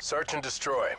Search and destroy.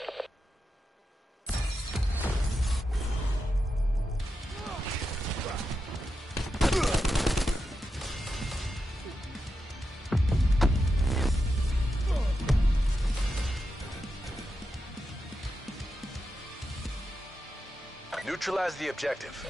Neutralize the objective.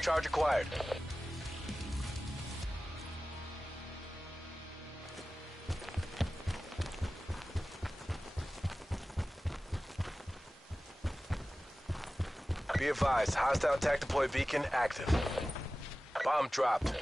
Charge acquired. Be advised, hostile attack deploy beacon active. Bomb dropped.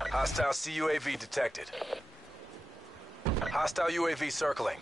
Hostile CUAV detected. Hostile UAV circling.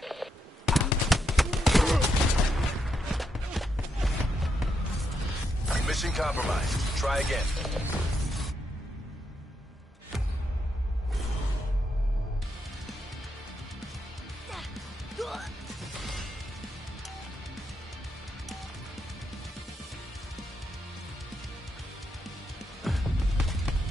Mission compromised. Try again.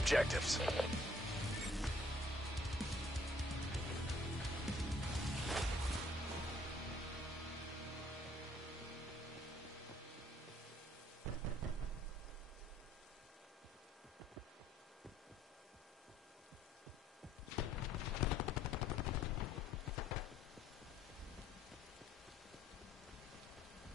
Objectives.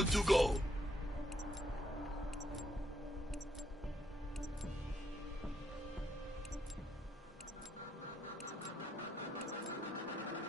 Good to go.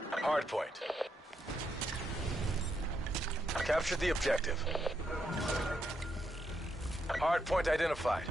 Hard point. Captured the objective. Hard point identified.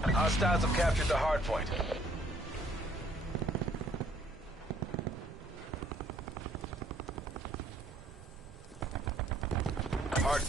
Hostiles have captured the hardpoint.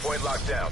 Hardpoint locked down.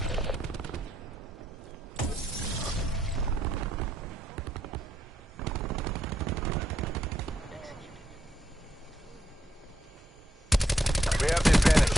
We have the advantage.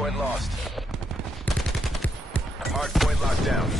Hardpoint lost. Hardpoint locked down.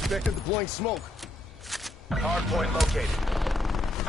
Expected deploying smoke. Hardpoint located.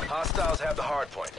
Hostiles have the hardpoint.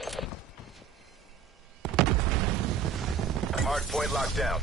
Hardpoint locked down.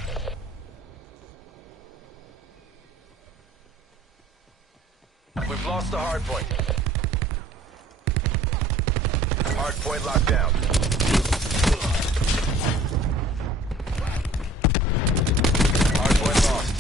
We've lost the hardpoint. Hardpoint locked down. Hardpoint lost.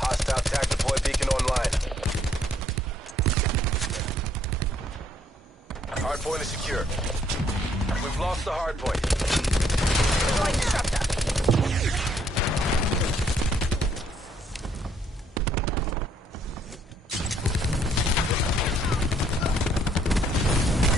Hostile attack deploy beacon online. Hardpoint is secure. We've lost the hardpoint. Deploying disruptor.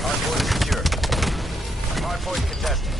Hardpoint is secure. Hardpoint contested.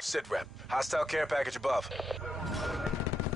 Sit rep. Hostile care package above.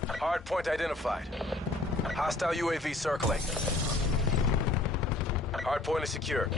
Hard point identified. Hostile UAV circling. Hardpoint is secure.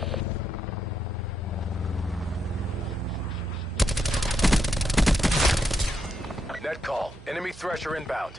Net call. Enemy Thresher inbound.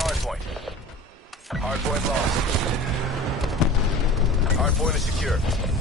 Hardpoint. Hardpoint lost. Hardpoint is secure.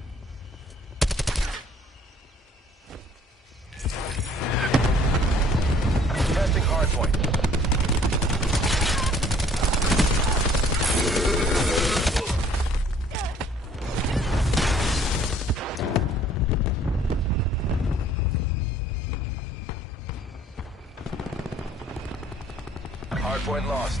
Hardpoint lost.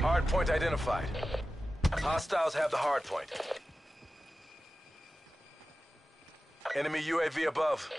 Hardpoint identified. Hostiles have the hardpoint. Enemy UAV above.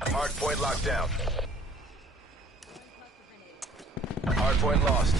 Hardpoint locked down. Hardpoint lost.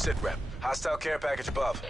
Sit rep. Hostile care package above.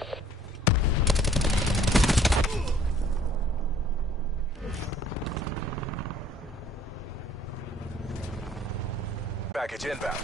Package inbound.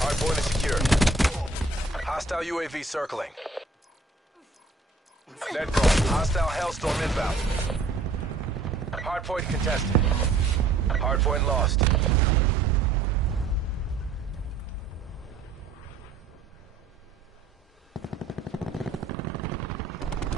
Hardpoint is secure. Hostile UAV circling. Net call. Hostile Hellstorm inbound. Hardpoint contested. Hardpoint lost.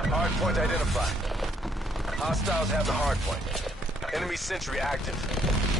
Hardpoint identified. Hostiles have the hardpoint. Enemy sentry active.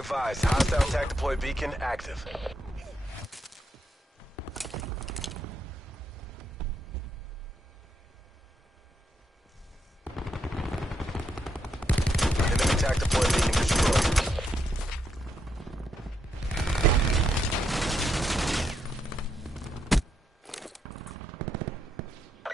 Advised, hostile attack deploy beacon active. Enemy attack deploy beacon destroyed.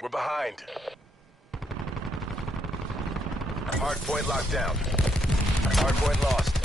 We're behind. Hard point locked down. Hard point lost.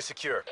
Is secure.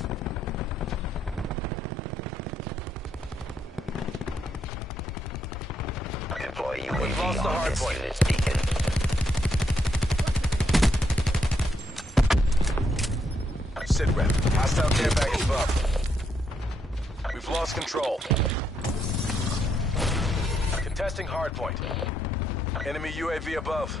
Hardpoint. Enemy UAV above.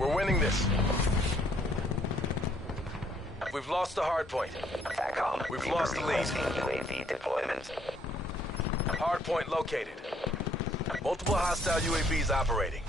We're winning this. We've lost the hardpoint. TACOM. We've lost the lead. UAV deployment. Hardpoint located. Multiple hostile UAVs operating.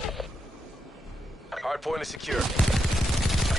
Hardpoint is secure.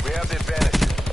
We have the advantage.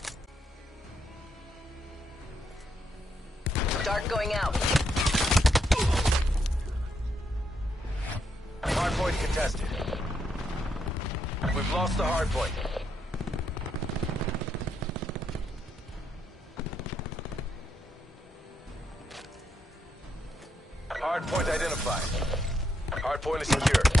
Hardpoint is secure.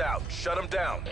Out. Shut them down.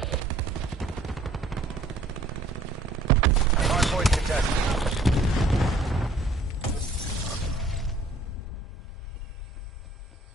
Hardpoint contested.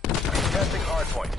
Contesting hardpoint.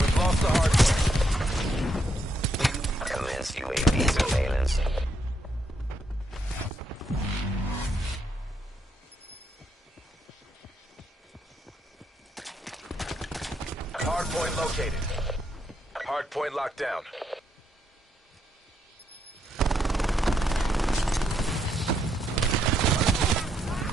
We've lost the hardpoint. Commence UAV surveillance. Hardpoint located. Hardpoint locked down.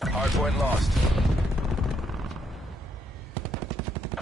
Hardpoint lost.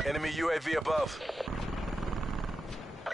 Enemy UAV above.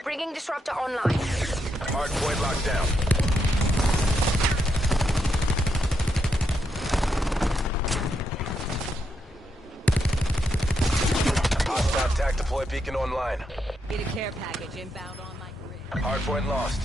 Bringing disruptor online. Hardpoint locked down. Hostile attack deploy beacon online. Need a care package inbound on my grid. Hardpoint lost.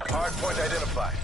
Hardpoint identified.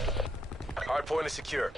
Hardpoint is secure.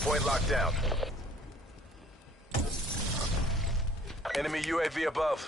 Point locked down. Enemy UAV above.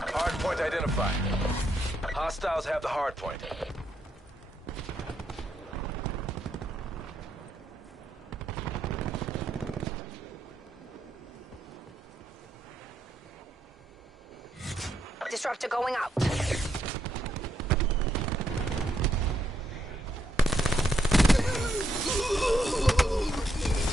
Hard point identified. Hostiles have the hard point.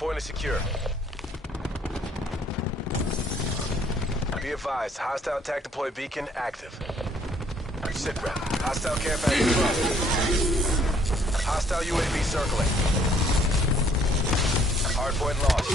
Hard is secure. Be advised, hostile attack deploy beacon active. Sit rep. Hostile care package. Hostile UAV circling. Hard point lost.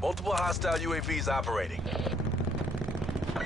Multiple hostile UAVs operating.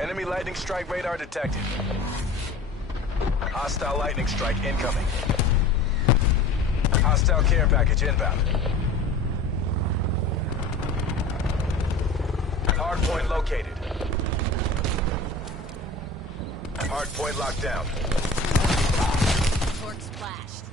Enemy lightning strike radar detected. Hostile lightning strike incoming. Hostile care package inbound. Hard point located. Hard point locked down. Torque splashed.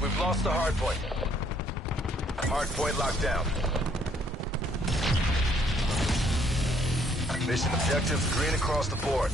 We've lost the hard point. Hard point locked down. Mission objectives green across the board.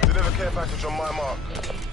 Deliver care package on my mark.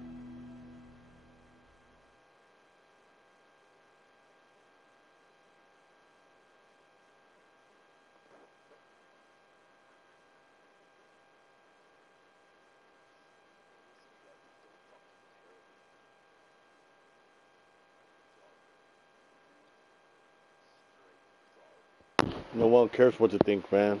No one cares what you think, man.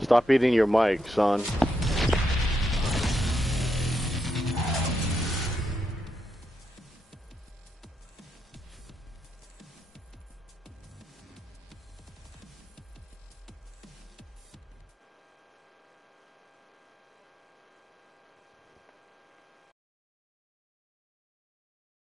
Stop eating your mic, son.